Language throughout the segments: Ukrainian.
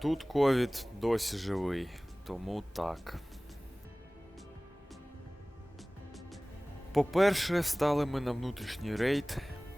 Тут ковід досі живий, тому так. По-перше, стали ми на внутрішній рейд,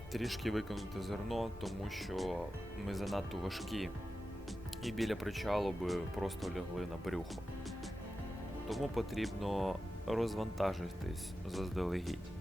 трішки виконати зерно, тому що ми занадто важкі. І біля причалу би просто лягли на брюхо. Тому потрібно розвантажитись заздалегідь.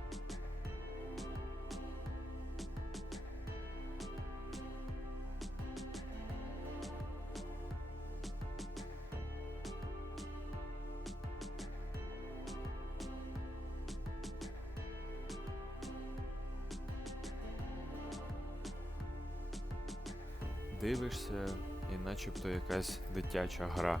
Дивишся, і начебто якась дитяча гра.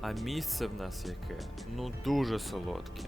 А місце в нас яке? Ну дуже солодке.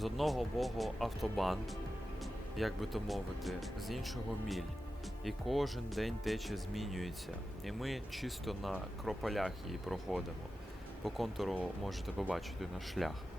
З одного боку автобан, як би то мовити, з іншого міль. І кожен день тече змінюється. І ми чисто на крополях її проходимо. По контуру можете побачити наш шлях.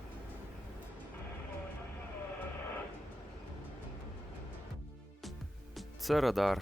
Це радар.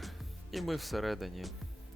І ми всередині.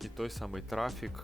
І той самий трафік,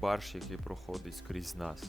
барж, який проходить скрізь нас.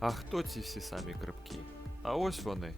А хто ці всі самі крипкі? А ось вони.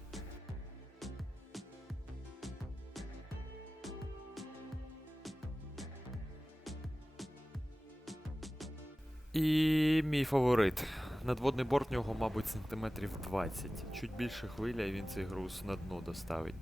І мій фаворит. Надводний борт нього, мабуть, сантиметрів 20. Чуть більше хвиля, і він цей груз на дно доставить.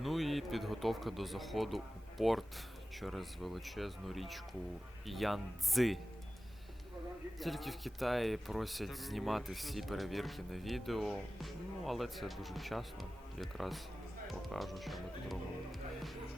Ну і підготовка до заходу у порт через величезну річку Янцзи. Тільки в Китаї просять знімати всі перевірки на відео, ну але це дуже вчасно, якраз покажу, що ми тут робимо.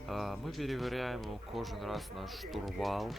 А, Ми перевіряємо кожен раз наш штурвал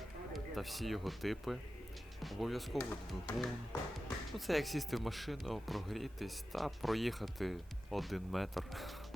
та всі його типи. Обов'язково двигун. Ну це як сісти в машину, прогрітись та проїхати один метр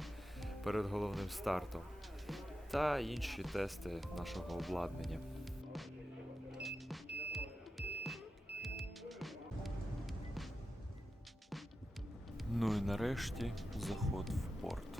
перед головним стартом. Та інші тести нашого обладнання. Ну і нарешті заход в порт.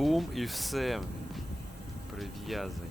Бум і все. Прив'язані.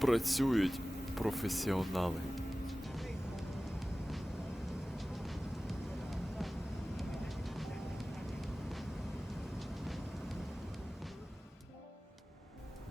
Працюють професіонали.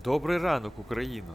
Добрий ранок, Україно!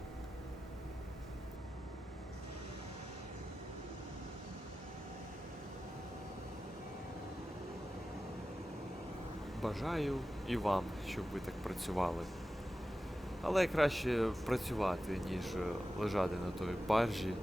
Бажаю і вам, щоб ви так працювали. Але краще працювати, ніж е, лежати на той баржі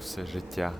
все життя.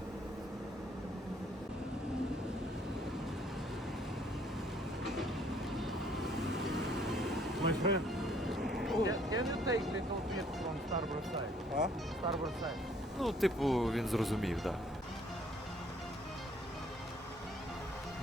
My friend. Can, can you take little bit from starboard side? Starboard side. Ну, типу, він зрозумів, так. Да.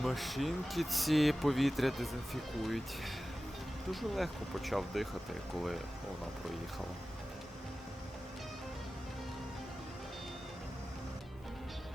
Машинки ці повітря дезінфікують. Дуже легко почав дихати, коли вона проїхала.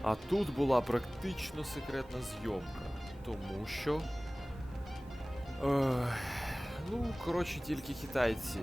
А тут була практично секретна зйомка, тому що. Ех, ну, коротше, тільки китайці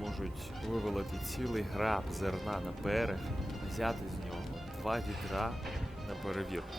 можуть вивелити цілий граб зерна на берег, взяти з нього два відра на перевірку.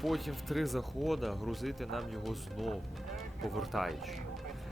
Потім в три захода грузити нам його знову, повертаючи.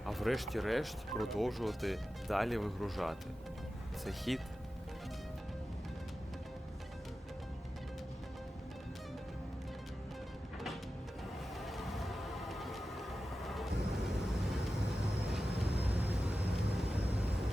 А врешті-решт продовжувати далі вигружати. Це хід.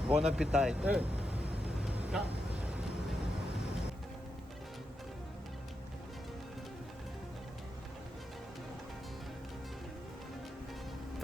Buon appetito.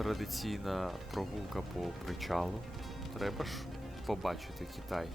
Традиційна прогулка по причалу. Треба ж побачити Китай.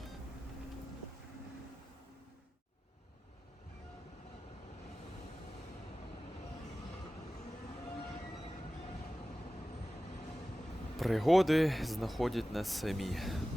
Пригоди знаходять нас самі.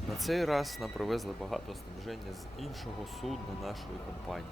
На цей раз нам привезли багато снаряження з іншого судна нашої компанії,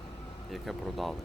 яке продали.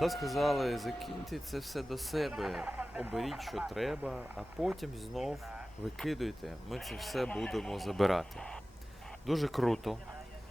Та сказали, закиньте це все до себе, оберіть, що треба, а потім знов викидуйте, ми це все будемо забирати. Дуже круто.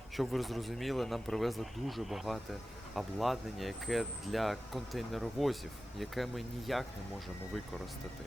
Щоб ви зрозуміли, нам привезли дуже багато обладнання, яке для контейнеровозів, яке ми ніяк не можемо використати.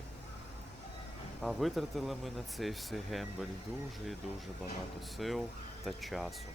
А витратили ми на цей все гембель дуже і дуже багато сил та часу.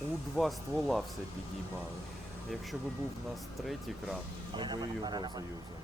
У два ствола все підіймали. Якщо би був у нас третій кран, ми би і його заюзали.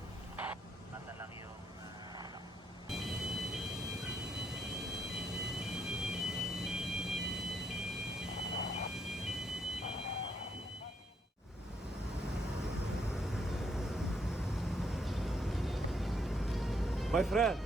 My friend.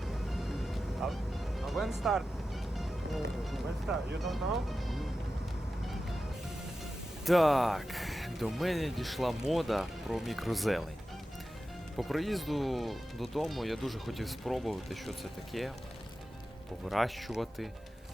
When start? When start? You don't know? Так, до мене дійшла мода про мікрозелень. По приїзду додому я дуже хотів спробувати, що це таке, повирощувати,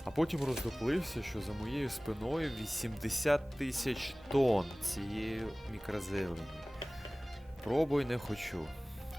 а потім роздоплився, що за моєю спиною 80 тисяч тонн цієї мікрозелені. Пробуй не хочу.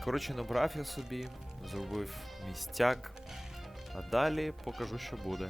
Коротше, набрав я собі, зробив містяк, а далі покажу, що буде.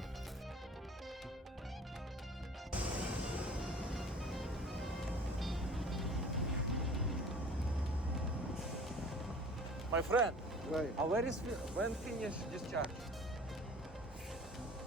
Friend, uh, where is when finish discharge?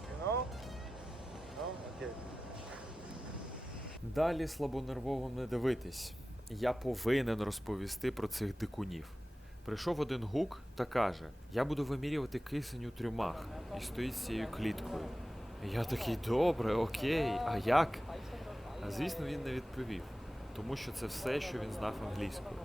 You know? No? Okay. Далі слабонервово не дивитись. Я повинен розповісти про цих дикунів. Прийшов один гук та каже: Я буду вимірювати кисень у трюмах і стоїть з цією кліткою. Я такий, добре, окей, а як? А звісно, він не відповів, тому що це все, що він знав англійською.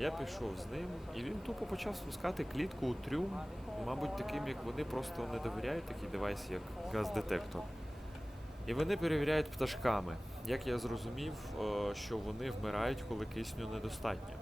Я пішов з ним, і він тупо почав спускати клітку у трюм, мабуть, таким, як вони просто не довіряють такий девайс, як газ-детектор. І вони перевіряють пташками. Як я зрозумів, е, що вони вмирають, коли кисню недостатньо.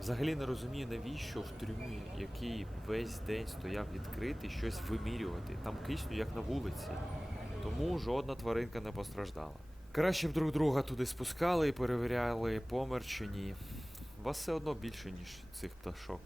Взагалі не розумію, навіщо в трюмі, який весь день стояв відкритий, щось вимірювати. Там кисню, як на вулиці. Тому жодна тваринка не постраждала. Краще б друг друга туди спускали і перевіряли, помер чи ні. Вас все одно більше, ніж цих пташок.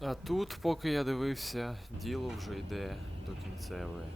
А тут, поки я дивився, діло вже йде до кінцевої.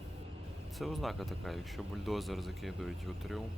Це ознака така, якщо бульдозер закидують у трюм,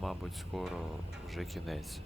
мабуть, скоро вже кінець.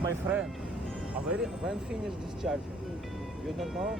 My friend, uh, where, when finish discharge? You don't know?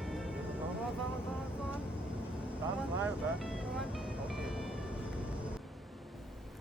Там знаю, да?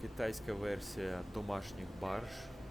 Китайська версія домашніх барж,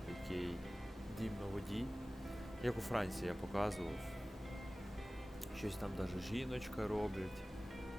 який дім на воді. Як у Франції я показував. Щось там даже жіночка роблять,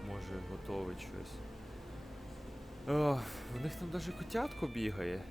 може готовить щось. Ох, в них там даже котятко бігає.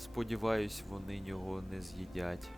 Сподіваюсь, вони його не з'їдять.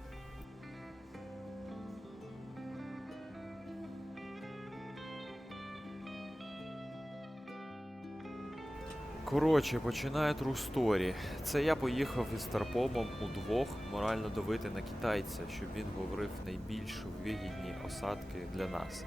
Коротше, починає story. Це я поїхав із Старпомом удвох морально давити на китайця, щоб він говорив найбільш вигідні осадки для нас.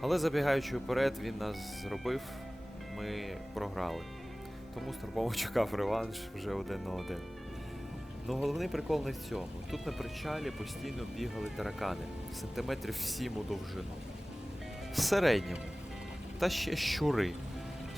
Але забігаючи вперед, він нас зробив, ми програли. Тому Старпом чекав реванш вже один на один. Ну головний прикол не в цьому. Тут на причалі постійно бігали таракани, сантиметрів 7 у довжину. В середньому. Та ще щури.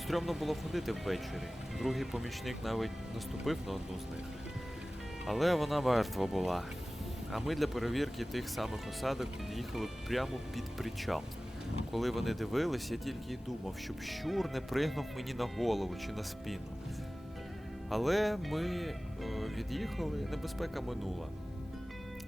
Стрьомно було ходити ввечері. Другий помічник навіть наступив на одну з них. Але вона мертва була. А ми для перевірки тих самих осадок під'їхали прямо під причал. Коли вони дивились, я тільки й думав, щоб щур не пригнув мені на голову чи на спину. Але ми е, від'їхали, небезпека минула.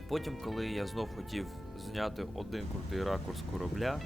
Потім, коли я знов хотів зняти один крутий ракурс корабля,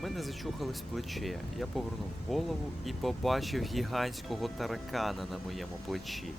в мене зачухалось плече. Я повернув голову і побачив гігантського таракана на моєму плечі.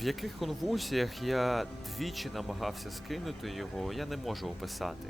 В яких конвульсіях я двічі намагався скинути його, я не можу описати.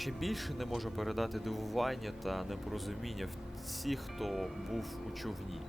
Ще більше не можу передати дивування та непорозуміння всіх, хто був у човні.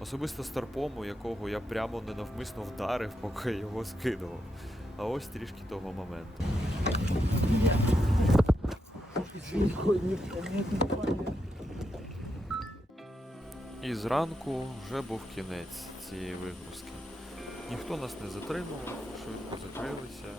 Особисто Старпому, якого я прямо ненавмисно вдарив, поки його скидував. А ось трішки того моменту. І зранку вже був кінець цієї вигрузки. Ніхто нас не затримував, швидко закрилися,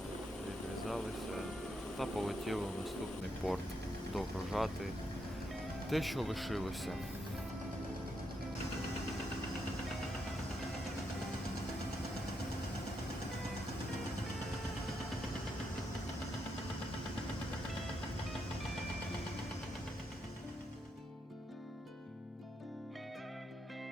відрізалися та полетіли в наступний порт догружати те, що лишилося.